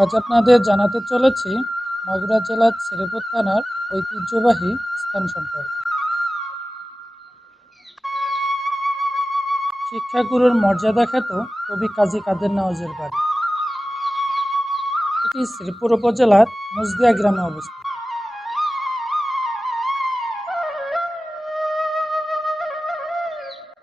আজ আপনাদের জানাতে চলেছি মাগুরা জেলার শ্রীপুর থানার ঐতিহ্যবাহী স্থান সম্পর্কে। শিক্ষাগুরুর মর্যাদা খ্যাত কবি কাজী কাদের নওয়াজের বাড়ি। এটি শ্রীপুর উপজেলার মুজদিয়া গ্রামে অবস্থিত।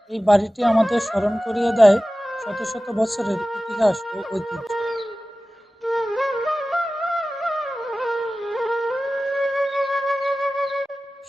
এই বাড়িটি আমাদের স্মরণ করিয়ে দেয় শত শত বছরের ইতিহাস ও ঐতিহ্য।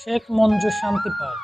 শেখ মঞ্জু শান্তি পার্ক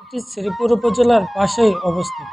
এটি শ্রীপুর উপজেলার পাশেই অবস্থিত।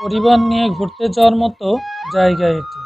পরিবার নিয়ে ঘুরতে যাওয়ার মতো জায়গা এটি।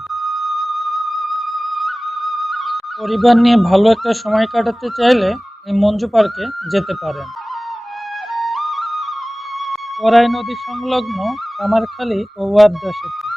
পরিবার নিয়ে ভালো একটা সময় কাটাতে চাইলে এই মঞ্জু পার্কে যেতে পারেন। করাই নদী সংলগ্ন কামারখালী ও ওয়াবদা সেতু।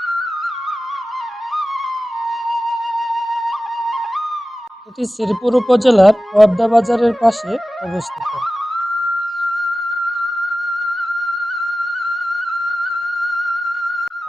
এটি শ্রীপুর উপজেলার ওয়াবদা বাজারের পাশে অবস্থিত।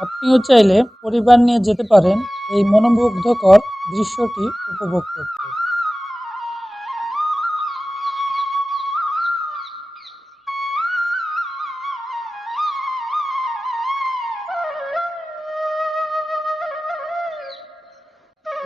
আপনিও চাইলে পরিবার নিয়ে যেতে পারেন এই মনোমুগ্ধকর দৃশ্যটি উপভোগ করতে।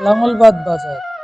লাঙ্গলবাদ বাজার।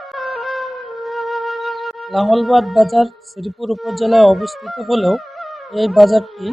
লাঙ্গলবাদ বাজার শ্রীপুর উপজেলায় অবস্থিত হলেও এই বাজারটি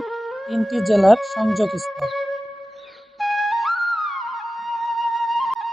তিনটি জেলার সংযোগ সংযোগস্থল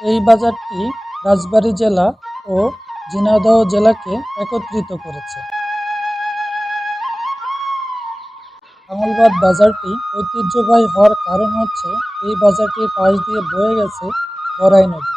এই বাজারটি রাজবাড়ী জেলা ও ঝিনাইদহ জেলাকে একত্রিত করেছে। লাঙ্গলবাদ বাজারটি ঐতিহ্যবাহী হওয়ার কারণ হচ্ছে এই বাজারটির পাশ দিয়ে বয়ে গেছে বরাই নদী।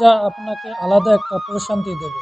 যা আপনাকে আলাদা একটা প্রশান্তি দেবে।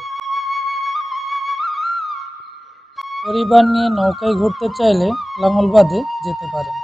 পরিবার নিয়ে নৌকায় ঘুরতে চাইলে লাঙলবাদে যেতে পারেন।